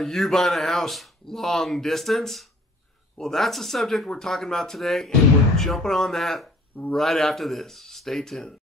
Are you buying a house long distance? Well, that's the subject we're talking about today, and we're jumping on that right after this. Stay tuned.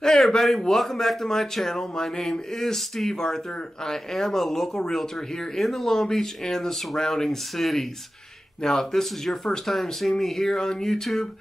Hey everybody, welcome back to my channel. My name is Steve Arthur. I am a local realtor here in the Long Beach and the surrounding cities. Now, if this is your first time seeing me here on YouTube,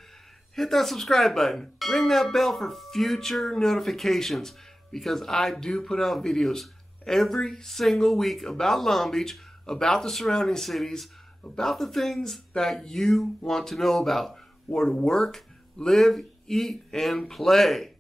hit that subscribe button. Ring that bell for future notifications because I do put out videos every single week about Long Beach, about the surrounding cities, about the things that you want to know about. Where to work, live, eat, and play.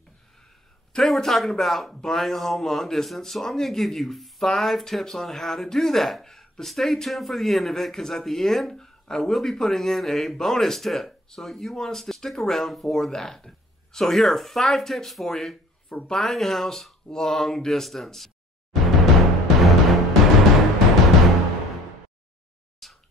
Today we're talking about buying a home long distance, so I'm going to give you five tips on how to do that. But stay tuned for the end of it because at the end I will be putting in a bonus tip. So you want us to stick around for that. So here are five tips for you for buying a house long distance.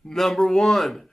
Number one,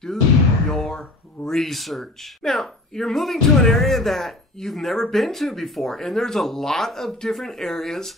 do your research. Now, you're moving to an area that you've never been to before, and there's a lot of different areas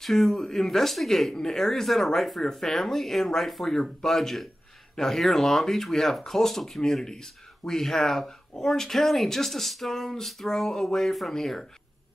to investigate, and areas that are right for your family and right for your budget. Now, here in Long Beach, we have coastal communities. We have Orange County, just a stone's throw away from here.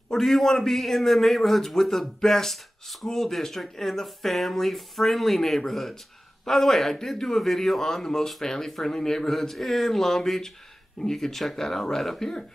Or do you want to be in the neighborhoods with the best school district and the family friendly neighborhoods? By the way, I did do a video on the most family-friendly neighborhoods in Long Beach, and you can check that out right up here.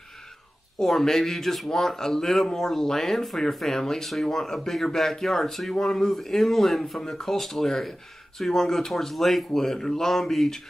Or maybe you just want a little more land for your family, so you want a bigger backyard, so you want to move inland from the coastal area. So you want to go towards Lakewood or Long Beach,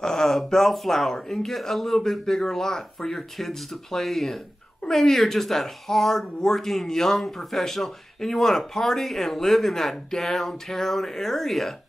uh, Bellflower, and get a little bit bigger lot for your kids to play in. Or maybe you're just that hard-working young professional and you want to party and live in that downtown area.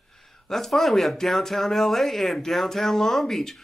That's fine. We have downtown LA and downtown Long Beach.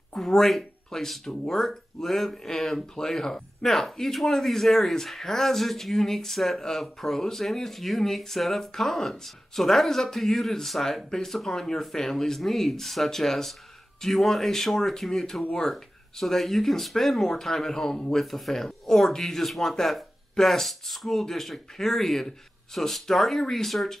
Great places to work, live, and play hard. Now, each one of these areas has its unique set of pros and its unique set of cons. So that is up to you to decide based upon your family's needs, such as do you want a shorter commute to work so that you can spend more time at home with the family? Or do you just want that best school district, period, so start your research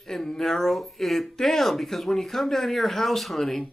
and narrow it down because when you come down here house hunting,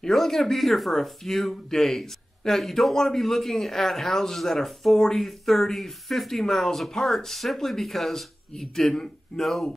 you're only going to be here for a few days. Now, you don't want to be looking at houses that are 40, 30, 50 miles apart simply because you didn't know.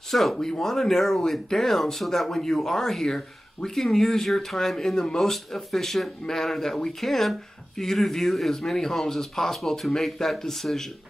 So we want to narrow it down so that when you are here, we can use your time in the most efficient manner that we can for you to view as many homes as possible to make that decision.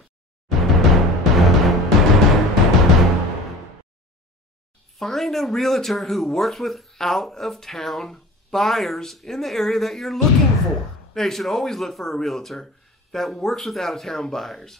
Find a realtor who works with out of town buyers in the area that you're looking for. Now, you should always look for a realtor that works with out of town buyers.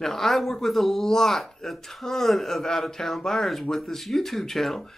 Now, I work with a lot, a ton of out of town buyers with this YouTube channel.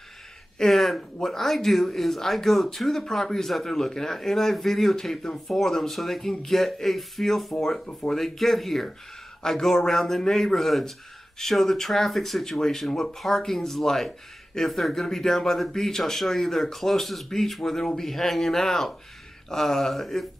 And what I do is I go to the properties that they're looking at and I videotape them for them so they can get a feel for it before they get here. I go around the neighborhoods, show the traffic situation, what parking's like, if they're going to be down by the beach, I'll show you their closest beach where they'll be hanging out. Uh, if,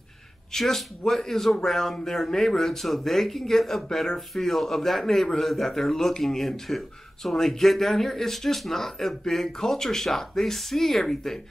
just what is around their neighborhood so they can get a better feel of that neighborhood that they're looking into. So when they get down here, it's just not a big culture shock. They see everything.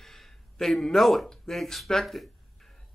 They know it. They expect it.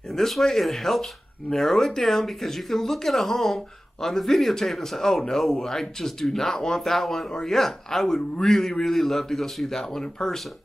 And this way it helps narrow it down because you can look at a home on the videotape and say, oh no, I just do not want that one. Or yeah, I would really, really love to go see that one in person.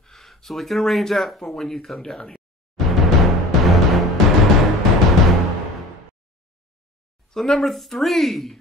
So we can arrange that for when you come down here. So number three,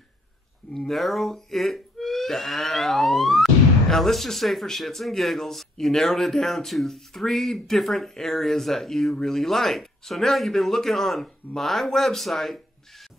narrow it down. Now let's just say for shits and giggles, you narrowed it down to three different areas that you really like. So now you've been looking on my website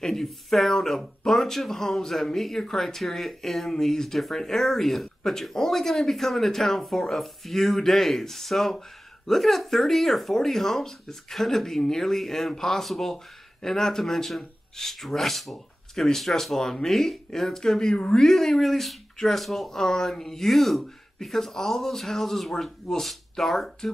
and you found a bunch of homes that meet your criteria in these different areas. But you're only going to be coming to town for a few days. So looking at 30 or 40 homes is going to be nearly impossible and not to mention stressful. It's going to be stressful on me and it's going to be really, really stressful on you because all those houses will, will start to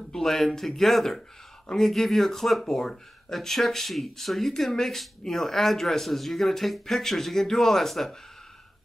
blend together. I'm going to give you a clipboard a check sheet so you can make you know addresses you're going to take pictures you can do all that stuff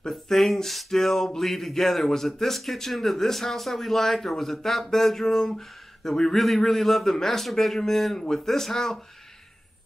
but things still bleed together. Was it this kitchen to this house that we liked, or was it that bedroom that we really, really loved the master bedroom in with this house?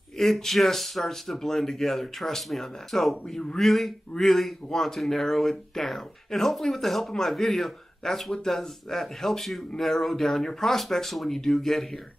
It just starts to blend together. Trust me on that. So we really, really want to narrow it down. And hopefully with the help of my video, that's what does that helps you narrow down your prospects so when you do get here.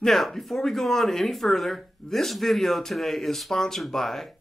Now, before we go on any further, this video today is sponsored by,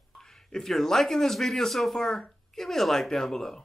if you're liking this video so far, give me a like down below.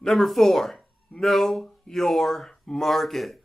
Number four, know your market.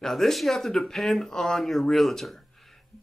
Now this you have to depend on your realtor.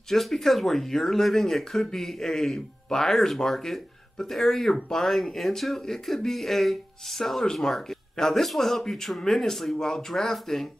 Just because where you're living, it could be a buyer's market, but the area you're buying into, it could be a seller's market. Now this will help you tremendously while drafting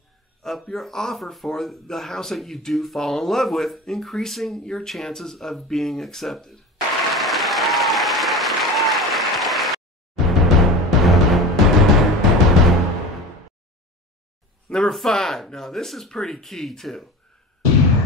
up your offer for the house that you do fall in love with, increasing your chances of being accepted. Number five, now this is pretty key too.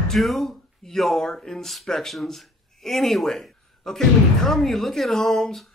Do your inspections anyway. Okay, when you come and you look at homes,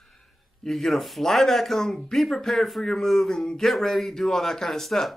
you're gonna fly back home, be prepared for your move and get ready, do all that kind of stuff.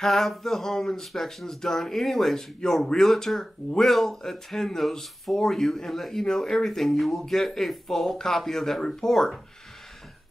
Have the home inspections done anyways. Your realtor will attend those for you and let you know everything. You will get a full copy of that report.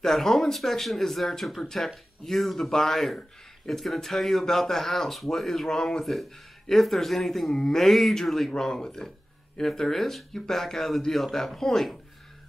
That home inspection is there to protect you, the buyer. It's going to tell you about the house, what is wrong with it, if there's anything majorly wrong with it. And if there is, you back out of the deal at that point.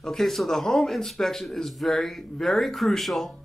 Okay, so the home inspection is very, very crucial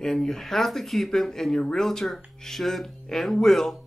and you have to keep it and your realtor should and will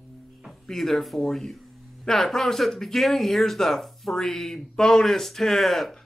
be there for you. Now, I promised at the beginning, here's the free bonus tip.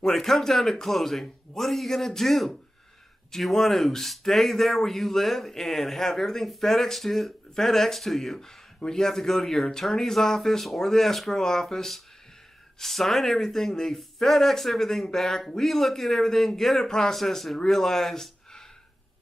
When it comes down to closing, what are you going to do? Do you want to stay there where you live and have everything FedEx to FedEx to you? When you have to go to your attorney's office or the escrow office, sign everything, they FedEx everything back, we look at everything, get it processed, and realize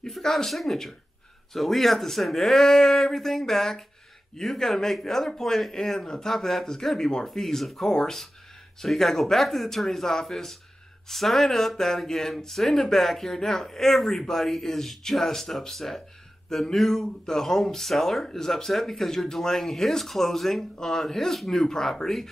you forgot a signature. So we have to send everything back. You've got to make the other and on top of that, there's going to be more fees, of course. So you got to go back to the attorney's office sign up that again, send it back here. Now everybody is just upset. The new, the home seller is upset because you're delaying his closing on his new property.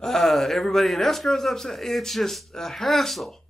Uh, everybody in escrow is upset. It's just a hassle.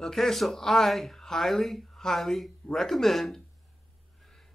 Okay, so I highly, highly recommend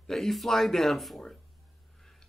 that you fly down for it.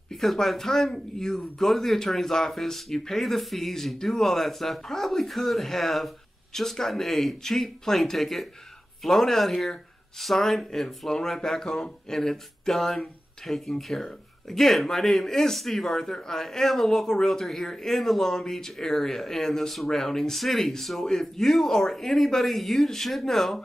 Because by the time you go to the attorney's office, you pay the fees, you do all that stuff, probably could have just gotten a cheap plane ticket, flown out here, signed, and flown right back home, and it's done, taken care of. Again, my name is Steve Arthur. I am a local realtor here in the Long Beach area and the surrounding cities. So if you or anybody you should know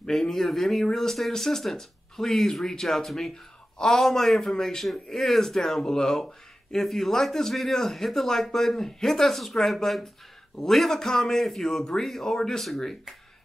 may need of any real estate assistance, please reach out to me. All my information is down below. If you like this video, hit the like button, hit that subscribe button. Leave a comment if you agree or disagree.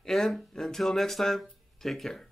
And until next time, take care.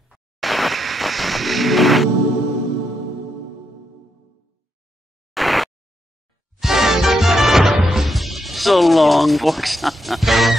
So long, folks.